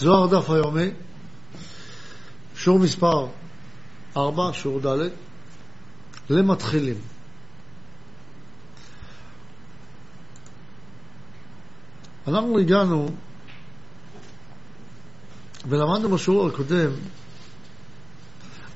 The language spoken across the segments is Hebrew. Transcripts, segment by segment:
זוהר דף היומי, שיעור מספר 4, שיעור ד', למתחילים. אנחנו הגענו ולמדנו בשיעור הקודם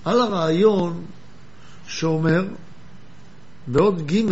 על הרעיון שאומר בעוד ג'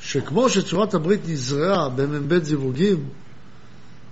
שכמו שצורת הברית נזרעה במ"ב זיווגים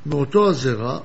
מאותו הזרע,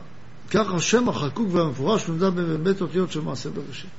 כך השם החקוק והמפורש נודע במ"ב אותיות של מעשה בראשית.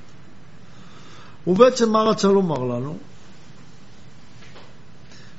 ובעצם מה רצה לומר לנו?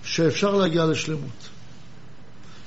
שאפשר להגיע לשלמות.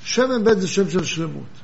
שם מ"ב זה שם של שלמות.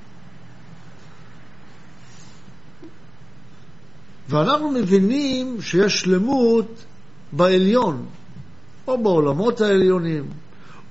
ואנחנו מבינים שיש שלמות בעליון, או בעולמות העליונים,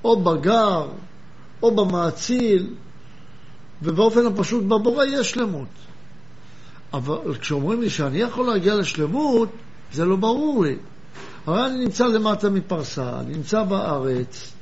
או בגר, או במאציל, ובאופן הפשוט בבורא יש שלמות. אבל כשאומרים לי שאני יכול להגיע לשלמות, זה לא ברור לי. הרי אני נמצא למטה מפרסה, אני נמצא בארץ,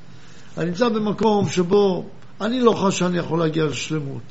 אני נמצא במקום שבו אני לא חש שאני יכול להגיע לשלמות.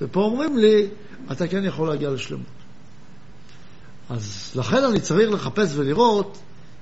ופה אומרים לי, אתה כן יכול להגיע לשלמות. אז לכן אני צריך לחפש ולראות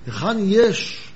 היכן יש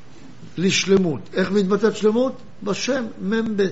לי שלמות. איך מתבטאת שלמות? בשם מ"ב.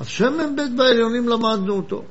אז שם מ"ב בעליונים למדנו אותו.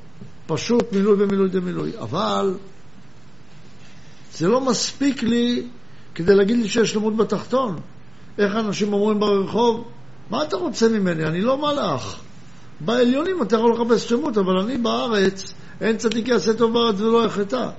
פשוט מילוי ומילוי דמילוי. אבל זה לא מספיק לי כדי להגיד לי שיש שלמות בתחתון. איך אנשים אומרים ברחוב? מה אתה רוצה ממני? אני לא מלאך. בעליונים אתה יכול לחפש שלמות, אבל אני בארץ, אין צדיק יעשה טוב בארץ ולא יחטא.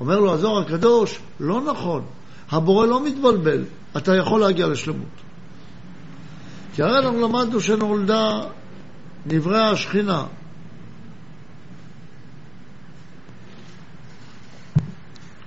אומר לו הזוהר הקדוש, לא נכון. הבורא לא מתבלבל, אתה יכול להגיע לשלמות. כי הרי אנחנו למדנו שנולדה נבראה השכינה.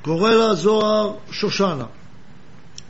קורא לה זוהר שושנה.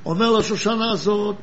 אומר לשושנה הזאת,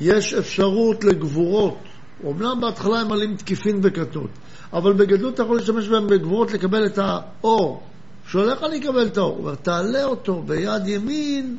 יש אפשרות לגבורות. אומנם בהתחלה הם עלים תקיפין וקטנות, אבל בגדלות אתה יכול להשתמש בהם בגבורות לקבל את האור. שואל איך אני אקבל את האור? הוא אומר, תעלה אותו ביד ימין,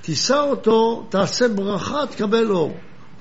תישא אותו, תעשה ברכה, תקבל אור.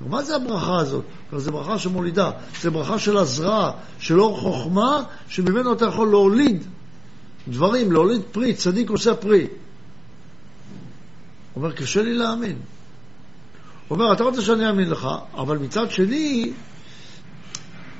מה זה הברכה הזאת? זו ברכה שמולידה, זו ברכה של הזרעה, של אור חוכמה, שממנו אתה יכול להוליד דברים, להוליד פרי, צדיק עושה פרי. אומר, קשה לי להאמין. אומר, אתה רוצה שאני אאמין לך, אבל מצד שני,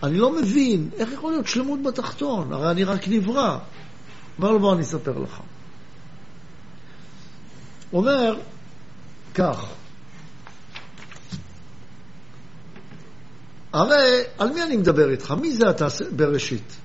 אני לא מבין איך יכול להיות שלמות בתחתון, הרי אני רק נברא. אומר לו, בוא אני אספר לך. אומר כך, הרי על מי אני מדבר איתך? מי זה אתה בראשית?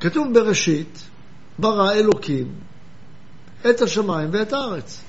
כתוב בראשית, ברא אלוקים את השמיים ואת הארץ.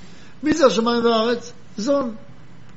מי זה השמיים והארץ? זון.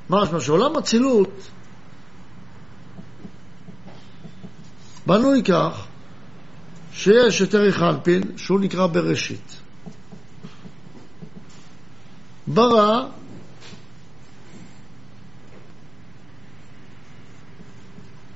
משמע שעולם אצילות בנוי כך שיש את ערך אנפין, שהוא נקרא בראשית. ברא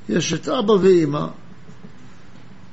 יש את אבא ואימא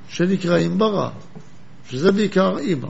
שנקראים ברא, שזה בעיקר אימא.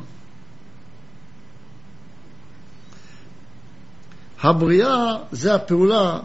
הבריאה זה הפעולה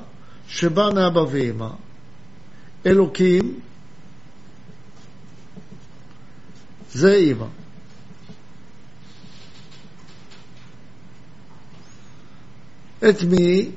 שבאה מאבא ואימא. אלוקים זה אימא. את מי?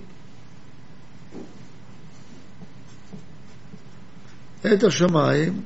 את השמיים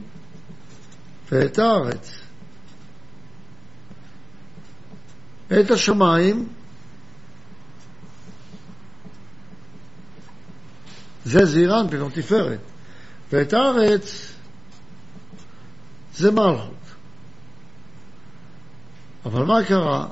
ואת הארץ. את השמיים זה זעירן פתאום תפארת, ואת הארץ זה מלכות. אבל מה קרה?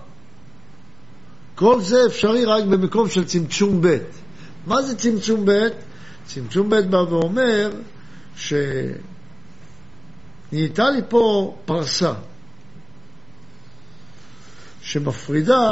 כל זה אפשרי רק במקום של צמצום ב'. מה זה צמצום ב'? צמצום ב' בא ואומר שנהייתה לי פה פרסה שמפרידה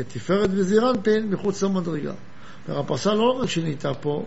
את תפארת וזירנפין מחוץ למדרגה. הפרסה לא רק שנהייתה פה,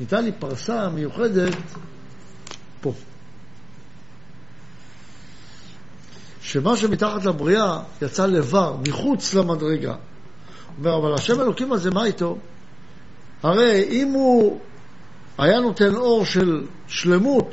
נהייתה לי פרסה מיוחדת פה. שמה שמתחת לבריאה יצא לבר, מחוץ למדרגה. אומר, אבל השם אלוקים הזה, מה איתו? הרי אם הוא היה נותן אור של שלמות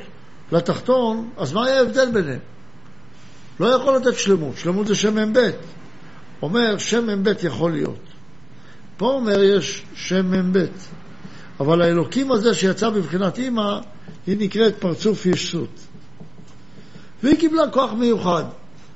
לתחתון, אז מה היה ההבדל ביניהם? לא יכול לתת שלמות. שלמות זה שם מ"ב. אומר, שם מ"ב יכול להיות. פה אומר, יש שם מ"ב. אבל האלוקים הזה שיצא בבחינת אימא, היא נקראת פרצוף ישות. והיא קיבלה כוח מיוחד.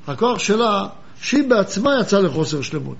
הכוח שלה, שהיא בעצמה יצאה לחוסר שלמות.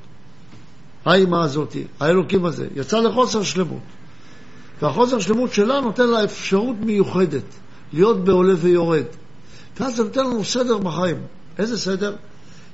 האימא הזאתי, האלוקים הזה, יצא לחוסר שלמות. והחוסר שלמות שלה נותן לה אפשרות מיוחדת להיות בעולה ויורד. ואז זה נותן לנו סדר בחיים. איזה סדר?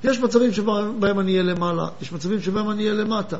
יש מצבים שבהם אני אהיה למעלה, יש מצבים שבהם אני אהיה למטה.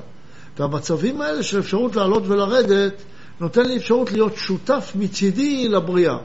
והמצבים האלה של אפשרות לעלות ולרדת, נותן לי אפשרות להיות שותף מצידי לבריאה.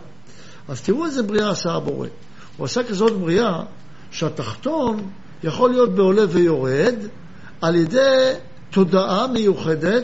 אז תראו איזה בריאה עשה הבורא. הוא עשה כזאת בריאה שהתחתון יכול להיות בעולה ויורד על ידי תודעה מיוחדת,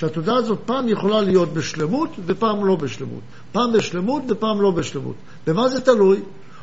שהתודעה הזאת פעם יכולה להיות בשלמות ופעם לא בשלמות. פעם בשלמות ופעם לא בשלמות. במה זה תלוי?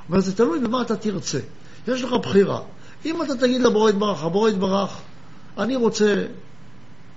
אומר, זה תלוי במה אתה תרצה. יש לך בחירה. אם אתה תגיד לבורא יתברך, הבורא יתברך, אני רוצה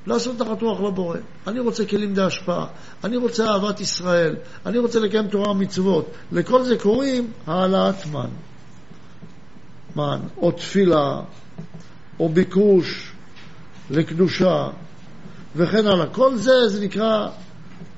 לעשות את החתוח לבורא. אני רוצה כלים להשפעה, אני רוצה אהבת ישראל, אני רוצה לקיים תורה ומצוות. לכל זה קוראים העלאת מן. מן, או תפילה, או ביקוש לקדושה, וכן הלאה. כל זה, זה נקרא,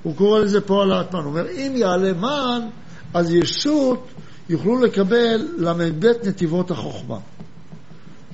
הוא קורא לזה פה העלאת מן. הוא אומר, אם יעלה מן, אז ישות יוכלו לקבל ל"ב נתיבות החוכמה.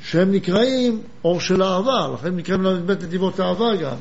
שהם נקראים אור של אהבה, לכן נקראים ל"ב נתיבות אהבה גם.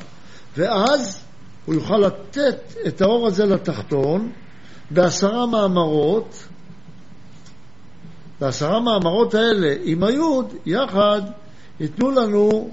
ואז הוא יוכל לתת את האור הזה לתחתון בעשרה מאמרות, והעשרה מאמרות האלה עם היוד יחד ייתנו לנו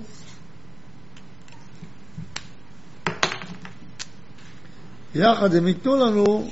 יחד הם ייתנו לנו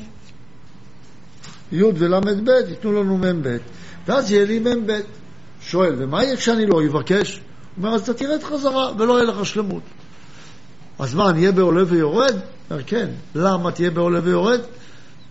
י' ול"ב, ייתנו לנו מ"ב, ואז יהיה לי מ"ב. שואל, ומה יהיה כשאני לא אבקש? הוא אומר, אז אתה תרד חזרה ולא יהיה לך שלמות. אז מה, אני אהיה בעולה ויורד? אומר, כן. למה תהיה בעולה ויורד?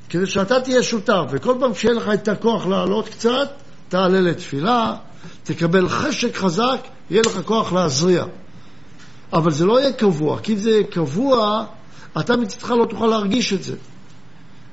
כדי שאתה תהיה שותף, וכל פעם שיהיה לך את הכוח לעלות קצת, תעלה לתפילה, תקבל חשק חזק, יהיה לך כוח להזריע. אבל זה לא יהיה קבוע, כי אם זה יהיה קבוע, אתה מצדך לא תוכל להרגיש את זה.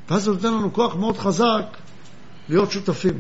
ואז זה נותן לנו כוח מאוד חזק להיות שותפים.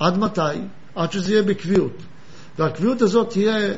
עד מתי? עד שזה יהיה בקביעות. והקביעות הזאת תהיה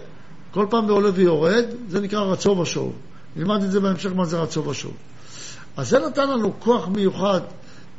כל פעם בעולה ויורד, זה נקרא רצו ושוב. נלמד את זה בהמשך מה זה רצו ושוב. אז זה נתן לנו כוח מיוחד.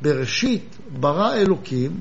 בראשית ברא אלוקים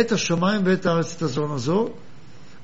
את השמיים ואת הארץ, את הזון הזו,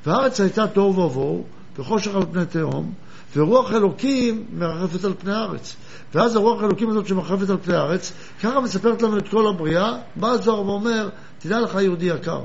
והארץ הייתה תוהו ובוהו, וחושך על פני תהום, ורוח אלוקים מרחפת על פני הארץ. ואז הרוח אלוקים הזאת שמרחפת על פני הארץ, ככה מספרת לנו את כל הבריאה, בא הזוהר ואומר, תדע לך יהודי יקר,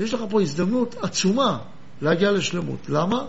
יש לך פה הזדמנות עצומה להגיע לשלמות. למה?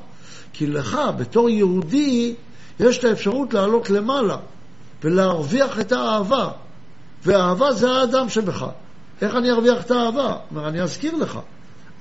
כי לך, בתור יהודי, יש את האפשרות לעלות למעלה ולהרוויח את האהבה. ואהבה זה האדם שבך. איך אני ארוויח את האהבה? אומר, אני אזכיר לך.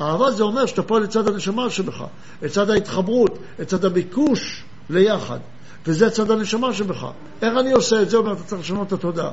אהבה זה אומר שאתה פועל לצד הנשמה שבך, לצד ההתחברות, לצד הביקוש ליחד. וזה צד הנשמה שבך. איך אני עושה את זה? אומר, אתה צריך לשנות את התודעה.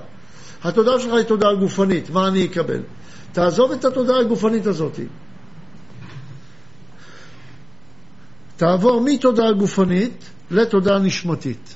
התודעה שלך היא תודעה גופנית, מה אני אקבל? תעזוב את התודעה הגופנית הזאת. תעבור מתודעה גופנית לתודעה נשמתית.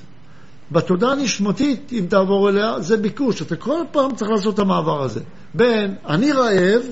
בתודעה הנשמתית, אם תעבור אליה, זה ביקוש. אתה כל פעם צריך לעשות את המעבר הזה. בין אני רעב,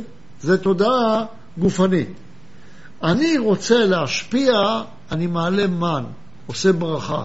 זה תודעה גופנית. אני רוצה להשפיע, אני מעלה מן, עושה ברכה.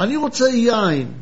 אני רוצה יין,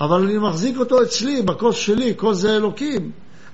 אבל אני מחזיק אותו אצלי, בכוס שלי, כוס זה אלוקים.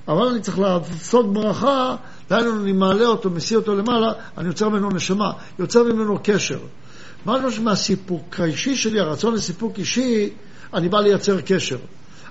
אבל אני צריך לעשות ברכה, דהיינו אני מעלה אותו, מסיא אותו למעלה, אני יוצר ממנו נשמה, יוצר ממנו קשר. משהו שמהסיפוק האישי שלי, הרצון לסיפוק אישי, אני בא לייצר קשר.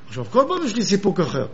עכשיו, כל פעם יש לי סיפוק אחר.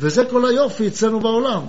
וזה כל היופי אצלנו בעולם.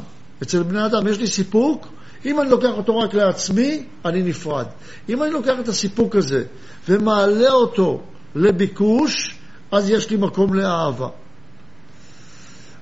אצל בני אדם יש לי סיפוק, אם אני לוקח אותו רק לעצמי, אני נפרד. אם אני לוקח את הסיפוק הזה ומעלה אותו לביקוש, אז יש לי מקום לאהבה.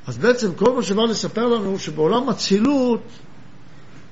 אז בעצם כל מה שבא לספר לנו שבעולם אצילות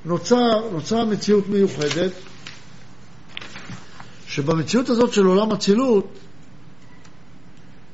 נוצר, נוצרה מציאות מיוחדת, שבמציאות הזאת של עולם אצילות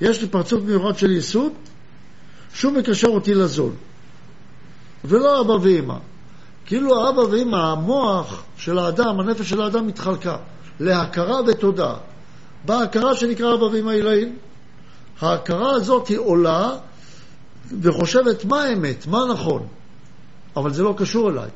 יש לי פרצוף מיוחד של ייסוד שהוא מקשר אותי לזול, ולא אבא ואמא. כאילו האבא ואמא, המוח של האדם, הנפש של האדם מתחלקה להכרה ותודה. בהכרה שנקרא אבא ואמא עילאים, ההכרה הזאת היא עולה וחושבת מה האמת, מה נכון, אבל זה לא קשור אליי.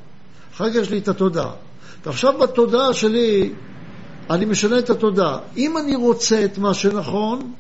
אחר כך יש לי את התודעה. ועכשיו בתודעה שלי אני משנה את התודעה. אם אני רוצה את מה שנכון,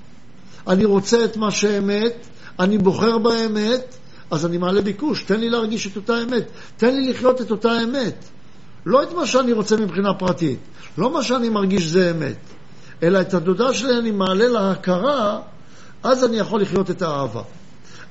אני רוצה את מה שאמת, אני בוחר באמת, אז אני מעלה ביקוש. תן לי להרגיש את אותה אמת. תן לי לחיות את אותה אמת. לא את מה שאני רוצה מבחינה פרטית. לא מה שאני מרגיש זה אמת. אלא את התודעה שלי אני מעלה להכרה, אז אני יכול לחיות את האהבה.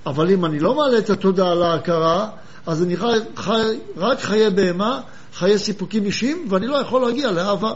אבל אם אני לא מעלה את התודעה להכרה, אז אני חי, חי רק חיי בהמה, חיי סיפוקים אישיים, ואני לא יכול להגיע לאהבה.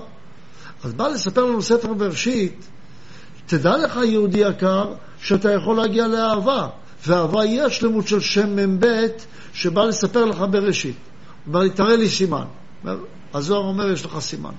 אז בא לספר לנו ספר בראשית, תדע לך, יהודי יקר, שאתה יכול להגיע לאהבה, ואהבה היא השלמות של שם מ"ב שבא לספר לך בראשית. הוא אומר לי, תראה לי סימן. הזוהר אומר, יש לך סימן.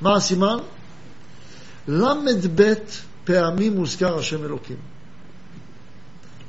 מה הסימן? ל"ב פעמים מוזכר השם אלוקים.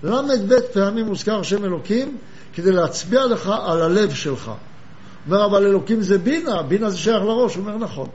ל"ב פעמים מוזכר השם אלוקים כדי להצביע לך על הלב שלך. אומר, אבל אלוקים זה בינה, בינה זה שייך לראש. הוא אומר, נכון.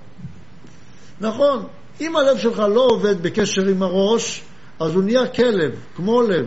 נכון, אם הלב שלך לא עובד בקשר עם הראש, אז הוא נהיה כלב, כמו לב.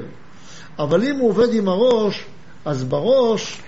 אבל אם הוא עובד עם הראש, אז בראש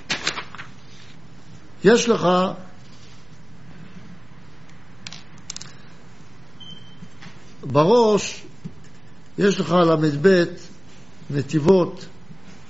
יש לך בראש יש לך ל"ב נתיבות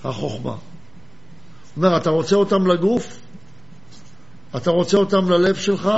החוכמה. אומר, אתה רוצה אותם לגוף? אתה רוצה אותם ללב שלך,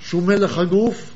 שהוא מלך הגוף?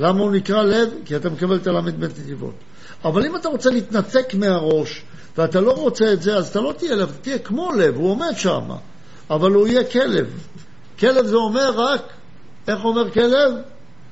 למה הוא נקרא לב? כי אתה מקבל את הל"ב נתיבות. אבל אם אתה רוצה להתנתק מהראש, ואתה לא רוצה את זה, אז אתה לא תהיה לב, אתה תהיה כמו לב, הוא עומד שם, אבל הוא יהיה כלב. כלב זה אומר רק, איך אומר כלב?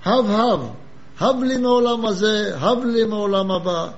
הב הב. הב לי מעולם הזה, הב לי מעולם הבא.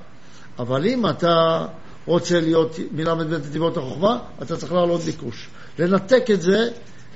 אבל אם אתה רוצה להיות מלמד בית נתיבות החוכמה, אתה צריך לעלות ביקוש. לנתק את זה,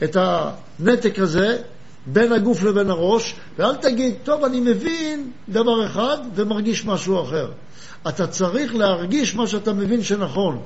את הנתק הזה, בין הגוף לבין הראש, ואל תגיד, טוב, אני מבין דבר אחד ומרגיש משהו אחר. אתה צריך להרגיש מה שאתה מבין שנכון.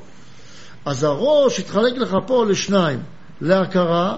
אז הראש יתחלק לך פה לשניים, להכרה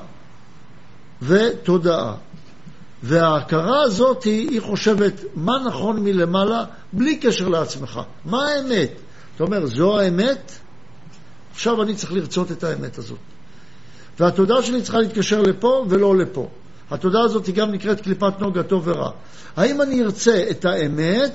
ותודעה. וההכרה הזאת היא, היא חושבת מה נכון מלמעלה בלי קשר לעצמך. מה האמת? אתה אומר, זו האמת? עכשיו אני צריך לרצות את האמת הזאת. והתודעה שלי צריכה להתקשר לפה ולא לפה. התודעה הזאת היא גם נקראת קליפת נוגה טוב ורע. האם אני ארצה את האמת,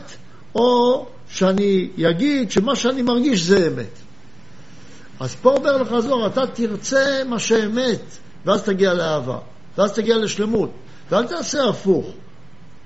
או שאני אגיד שמה שאני מרגיש זה אמת? אז פה אומר לך זוהר, אתה תרצה מה שאמת, ואז תגיע לאהבה, ואז תגיע לשלמות. ואל תעשה הפוך.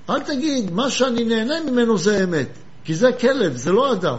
אל תגיד, מה שאני נהנה ממנו זה אמת, כי זה כלב, זה לא אדם.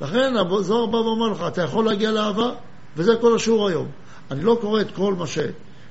לכן הזוהר בא ואומר לך, אתה יכול להגיע לאהבה, וזה כל השיעור היום. אני לא קורא את כל מה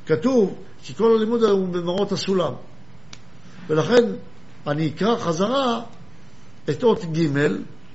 שכתוב, כי כל הלימוד הוא במראות הסולם. ולכן אני אקרא חזרה את אות ג',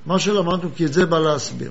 מה שלמדנו, כי את זה בא להסביר.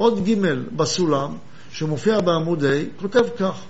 אות ג' בסולם, שמופיע בעמוד ה', כותב כך: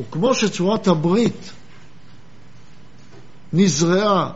וכמו שצורת הברית נזרעה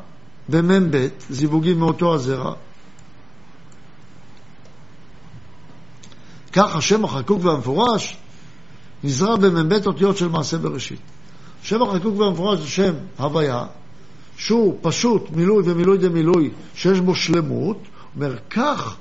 במ"ב, זיווגים מאותו הזרע, כך השם החקוק והמפורש נזרע במ"ב אותיות של מעשה בראשית. השם החקוק והמפורש זה שם הוויה, שהוא פשוט מילוי ומילוי דמילוי, שיש בו שלמות, אומר כך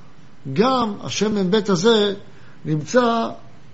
גם השם מ"ב הזה נמצא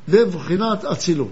בבחינת אצילות.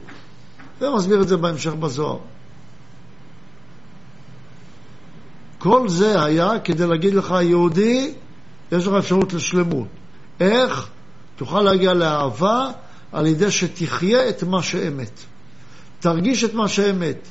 ומסביר את זה בהמשך בזוהר. כל זה היה כדי להגיד לך, יהודי, יש לך אפשרות לשלמות. איך? תוכל להגיע לאהבה על ידי שתחיה את מה שאמת. תרגיש את מה שאמת.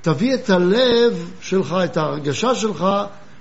תביא את הלב שלך, את ההרגשה שלך,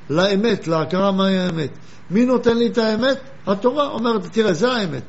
לאמת, להכרה מהי האמת. מי נותן לי את האמת? התורה אומרת, תראה, זה האמת.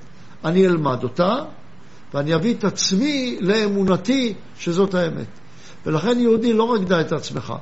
אני אלמד אותה, ואני אביא את עצמי לאמונתי שזאת האמת. ולכן יהודי לא רק דע את עצמך,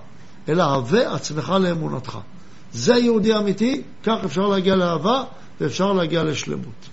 אלא הווה עצמך לאמונתך. זה יהודי אמיתי, כך אפשר להגיע לאהבה ואפשר להגיע לשלמות.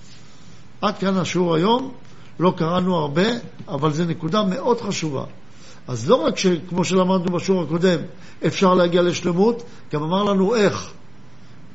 עד כאן השיעור היום, לא קראנו הרבה, אבל זו נקודה מאוד חשובה. אז לא רק שכמו שלמדנו בשיעור הקודם, אפשר להגיע לשלמות, גם אמר לנו איך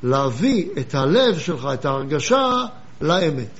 להביא את הלב שלך, את ההרגשה, לאמת.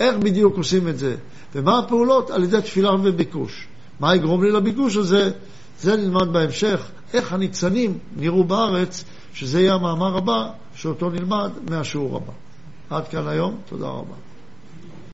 איך בדיוק עושים את זה? ומה הפעולות? על ידי תפילה וביקוש. מה יגרום לי לביקוש הזה? זה נלמד בהמשך, איך הניצנים נראו בארץ, שזה יהיה המאמר הבא שאותו נלמד מהשיעור הבא. עד כאן היום, תודה רבה.